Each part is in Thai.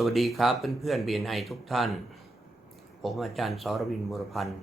สวัสดีครับเพื่อนๆ BNI ทุกท่าน ผมอาจารย์สรวินบุรพันธ์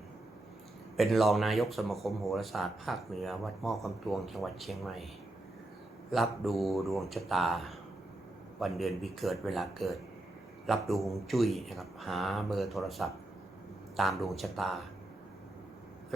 เป็นรองนายกสมาคมโหราศาสตร์ภาคเหนือวัดหม้อคำตวงจังหวัดเชียงใหม่ รับดูดวงชะตา วันเดือนปีเกิดเวลาเกิด รับดูฮวงจุ้ยนะครับหาเบอร์โทรศัพท์ ตามดวงชะตา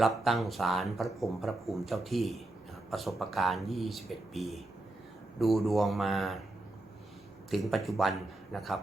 รับตั้งศาลพระพรหมพระภูมิเจ้าที่นะครับประสบการณ์ 21 ปี ดูดวงมาถึงปัจจุบันนะครับ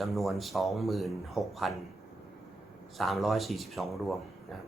จำนวน 26,342 ดวงนะครับ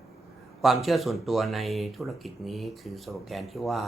ความเชื่อส่วนตัวในธุรกิจนี้คือสโลแกนที่ว่า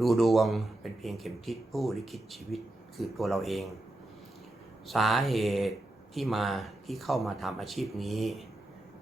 ดูดวงเป็นเพียงเข็มทิศผู้ลิขิตชีวิตคือตัวเราเอง สาเหตุที่มาที่เข้ามาทำอาชีพนี้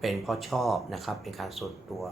เป็นเพราะชอบนะครับเป็นการส่วนตัว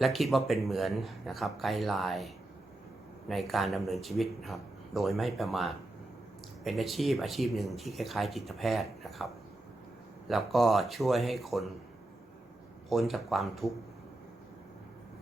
และคิดว่าเป็นเหมือนนะครับไกด์ไลน์ในการดำเนินชีวิตนะครับ โดยไม่ประมาท เป็นอาชีพอาชีพหนึ่งที่คล้ายๆ จิตแพทย์นะครับ แล้วก็ช่วยให้คนพ้นจากความทุกข์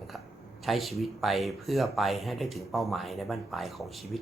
นะครับใช้ชีวิตไปเพื่อไปให้ได้ถึงเป้าหมายในบ้านปลายของชีวิต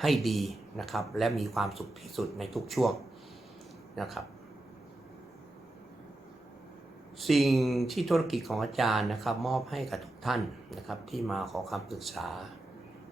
ให้ดีนะครับ และมีความสุขที่สุดในทุกช่วงนะครับ สิ่งที่ธุรกิจของอาจารย์นะครับ มอบให้กับทุกท่านนะครับ ที่มาขอคำปรึกษา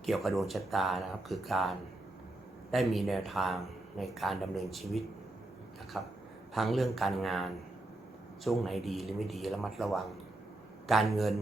เกี่ยวกับดวงชะตานะครับ คือการ ได้มีแนวทางในการดำเนินชีวิตนะครับ ทั้งเรื่องการงาน ช่วงไหนดีหรือไม่ดีระมัดระวัง การเงิน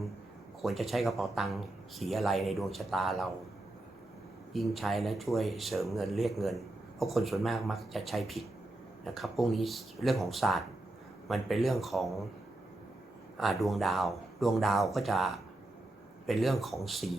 ควรจะใช้กระเป๋าตังค์สีอะไรในดวงชะตาเรา ยิ่งใช้และช่วยเสริมเงินเรียกเงิน เพราะคนส่วนมากมักจะใช้ผิดนะครับ พวกนี้เรื่องของศาสตร์ มันเป็นเรื่องของอดวงดาว ดวงดาวก็จะเป็นเรื่องของสี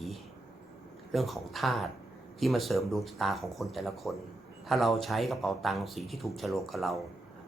เรื่องของธาตุ ที่มาเสริมดวงชะตาของคนแต่ละคน ถ้าเราใช้กระเป๋าตังค์สีที่ถูกฉลกกับเรา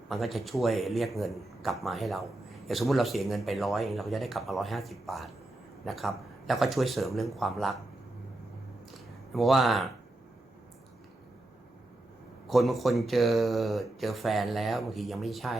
มันก็จะช่วยเรียกเงินกลับมาให้เรา อย่างสมมติเราเสียเงินไปร้อยเราก็จะได้กลับมาร้อยห้าสิบบาทนะครับ แล้วก็ช่วยเสริมเรื่องความรัก เพราะว่า คนบางคนเจอเจอแฟนแล้วบางทียังไม่ใช่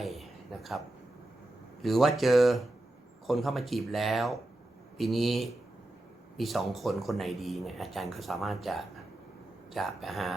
นะครับ หรือว่าเจอคนเข้ามาจีบแล้ว ปีนี้มีสองคนคนไหนดีเนี่ยอาจารย์ก็สามารถจะ จะไปหา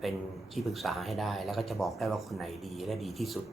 เป็นที่ปรึกษาให้ได้ แล้วก็จะบอกได้ว่าคนไหนดีและดีที่สุด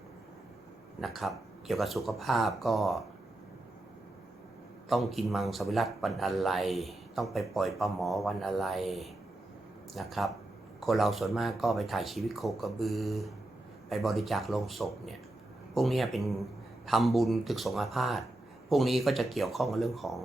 นะครับ เกี่ยวกับสุขภาพก็ ต้องกินมังสวิรัตวันอะไร ต้องไปปล่อยปลาหมอวันอะไรนะครับ คนเราส่วนมากก็ไปถ่ายชีวิตโคกระบือ ไปบริจาคลงศพเนี่ยพวกนี้เป็นทำบุญตึกสงอาพาธพวกนี้ก็จะเกี่ยวข้องกับเรื่องของ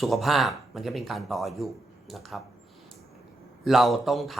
สุขภาพมันจะเป็นการต่ออายุนะครับ เราต้องท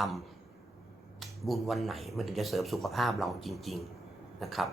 ำบุญวันไหนมันถึงจะเสริมสุขภาพเราจริง ๆนะครับ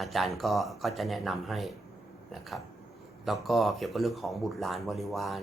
อาจารย์ก็ก็จะแนะนำให้นะครับ แล้วก็เกี่ยวกับเรื่องของบุตรหลานบริวาร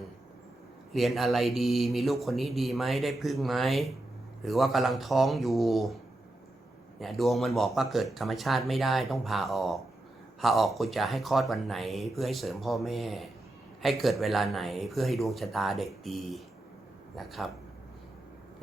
เรียนอะไรดี มีลูกคนนี้ดีไหมได้พึ่งไหมหรือว่ากำลังท้องอยู่เนี่ยดวงมันบอกว่าเกิดธรรมชาติไม่ได้ต้องผ่าออกผ่าออกควรจะให้คลอดวันไหน เพื่อให้เสริมพ่อแม่ ให้เกิดเวลาไหนเพื่อให้ดวงชะตาเด็กดีนะครับ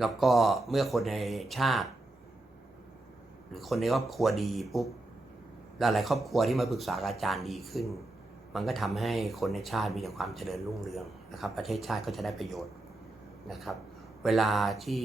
แล้วก็เมื่อคนในชาติ หรือคนในครอบครัวดีปุ๊บหลายๆครอบครัวที่มาปรึกษาอาจารย์ดีขึ้น มันก็ทำให้คนในชาติมีแต่ความเจริญรุ่งเรืองนะครับ ประเทศชาติก็จะได้ประโยชน์นะครับ เวลาที่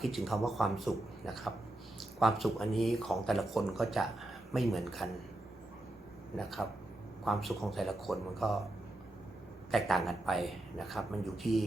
คิดถึงคำว่าความสุขนะครับ ความสุขอันนี้ของแต่ละคนก็จะไม่เหมือนกันนะครับ ความสุขของแต่ละคนมันก็แตกต่างกันไปนะครับ มันอยู่ที่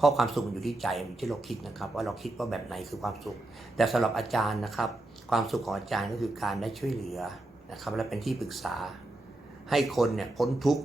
ข้อความสุขมันอยู่ที่ใจมันที่เราคิดนะครับ ว่าเราคิดว่าแบบไหนคือความสุข แต่สำหรับอาจารย์นะครับ ความสุขของอาจารย์ก็คือการได้ช่วยเหลือนะครับ และเป็นที่ปรึกษา ให้คนเนี่ยพ้นทุกข์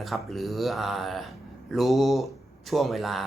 นะครับ หรืออรู้ช่วงเวลา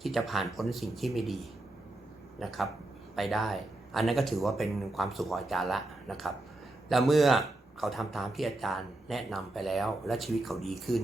ที่จะผ่านพ้นสิ่งที่ไม่ดีนะครับ ไปได้ อันนั้นก็ถือว่าเป็นความสุขของอาจารย์ละนะครับ แล้วเมื่อเขาทำตามที่อาจารย์แนะนำไปแล้ว และชีวิตเขาดีขึ้น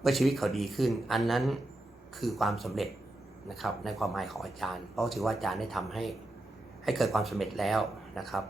เมื่อชีวิตเขาดีขึ้น อันนั้นคือความสำเร็จนะครับ ในความหมายของอาจารย์ เพราะถือว่าอาจารย์ได้ทำให้ให้เกิดความสำเร็จแล้วนะครับ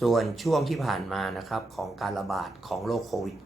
ส่วนช่วงที่ผ่านมานะครับของการระบาดของโรคโควิด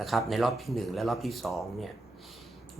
นะครับ ในรอบที่ 1 และรอบที่2เนี่ย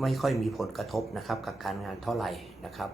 ไม่ค่อยมีผลกระทบนะครับกับการงานเท่าไหร่นะครับ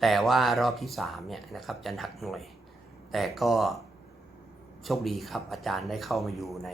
แต่ว่ารอบที่3เนี่ยนะครับจะหนักหน่วย แต่ก็โชคดีครับอาจารย์ได้เข้ามาอยู่ใน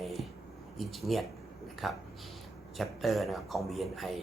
อินจิเนียร์นะครับ chapter นะครับของ BNI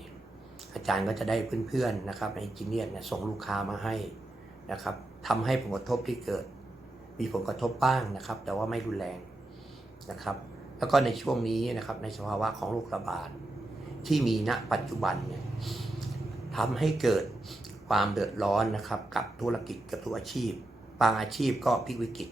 อาจารย์ก็จะได้เพื่อนๆนะครับในอินจิเนียร์เนี่ยส่งลูกค้ามาให้นะครับทำให้ผลกระทบที่เกิด มีผลกระทบบ้างนะครับ แต่ว่าไม่รุนแรงนะครับ แล้วก็ในช่วงนี้นะครับในสภาวะของโรคระบาดที่มีณปัจจุบันเนี่ยทำให้เกิดความเดือดร้อนนะครับ กับธุรกิจกับทุกอาชีพ บางอาชีพก็พลิกวิกฤต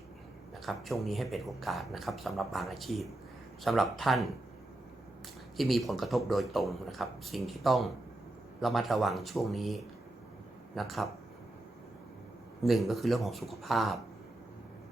นะครับ ช่วงนี้ให้เป็นโอกาสนะครับสำหรับบางอาชีพสำหรับท่าน ที่มีผลกระทบโดยตรงนะครับ สิ่งที่ต้องระมัดระวังช่วงนี้นะครับหนึ่งก็คือเรื่องของสุขภาพ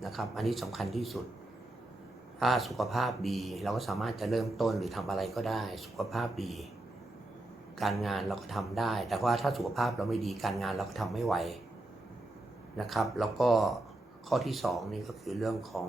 นะครับ อันนี้สำคัญที่สุด ถ้าสุขภาพดีเราก็สามารถจะเริ่มต้นหรือทำอะไรก็ได้ สุขภาพดี การงานเราก็ทำได้ แต่ว่าถ้าสุขภาพเราไม่ดีการงานเราก็ทำไม่ไหวนะครับ แล้วก็ข้อที่สองนี่ก็คือเรื่องของ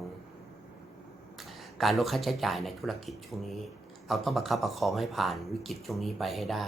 การลดค่าใช้จ่ายในธุรกิจช่วงนี้ เราต้องประคับประคองให้ผ่านวิกฤตช่วงนี้ไปให้ได้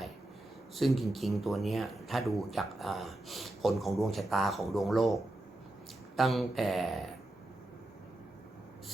ซึ่งจริงๆ ตัวเนี้ยถ้าดูจากผลของดวงชะตาของดวงโลก ตั้งแต่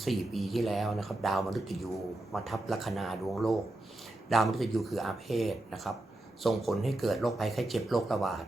สี่ปีที่แล้วนะครับ ดาวมฤตยูมาทับลัคนาดวงโลก ดาวมฤตยูคืออาเพศนะครับ ส่งผลให้เกิดโรคภัยไข้เจ็บโรคระบาด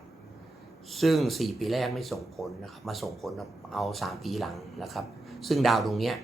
ซึ่ง 4 ปีแรกไม่ส่งผลนะครับ มาส่งผลเอา 3 ปีหลังนะครับ ซึ่งดาวดวงเนี้ย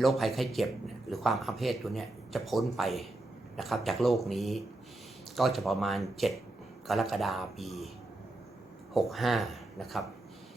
โรคภัยไข้เจ็บ หรือความอาเพศตัวเนี้ยจะพ้นไปนะครับจากโลกนี้ ก็จะประมาณ 7 กรกฎาคมปี 65 นะครับ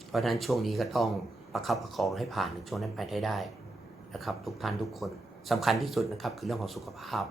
เพราะฉะนั้นช่วงนี้ก็ต้องประคับประคองให้ผ่านช่วงนั้นไปให้ได้นะครับ ทุกท่านทุกคนสำคัญที่สุดนะครับคือเรื่องของสุขภาพ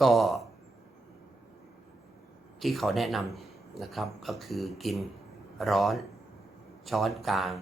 ก็ที่เขาแนะนำนะครับก็คือกินร้อนช้อนกลาง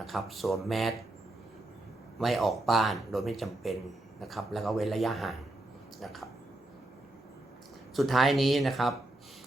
นะครับสวมแมสไม่ออกบ้านโดยไม่จำเป็นนะครับ แล้วก็เว้นระยะห่างนะครับ สุดท้ายนี้นะครับ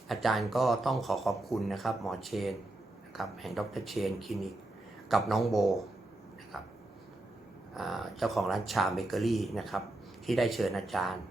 อาจารย์ก็ต้องขอขอบคุณนะครับ หมอเชนนะครับแห่งดรเชนคลินิกกับน้องโบนะครับเจ้าของร้านชาเบเกอรี่นะครับ ที่ได้เชิญอาจารย์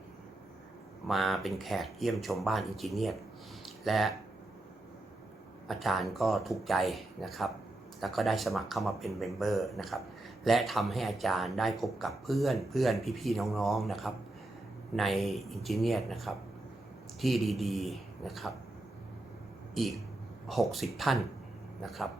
มาเป็นแขกเยี่ยมชมบ้านอินจิเนียร์และอาจารย์ก็ถูกใจนะครับ แล้วก็ได้สมัครเข้ามาเป็นเมมเบอร์นะครับ และทำให้อาจารย์ได้พบกับเพื่อนเพื่อนพี่ๆน้องๆนะครับ ในอินจิเนียร์นะครับ ที่ดีๆนะครับ อีก 60 ท่านนะครับ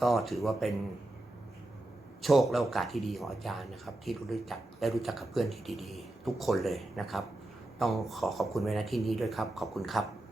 ก็ถือว่าเป็นโชคและโอกาสที่ดีของอาจารย์นะครับ ที่รู้จักได้รู้จักกับเพื่อนที่ดีๆ ทุกคนเลยนะครับ ต้องขอขอบคุณไว้ณที่นี้ด้วยครับ ขอบคุณครับ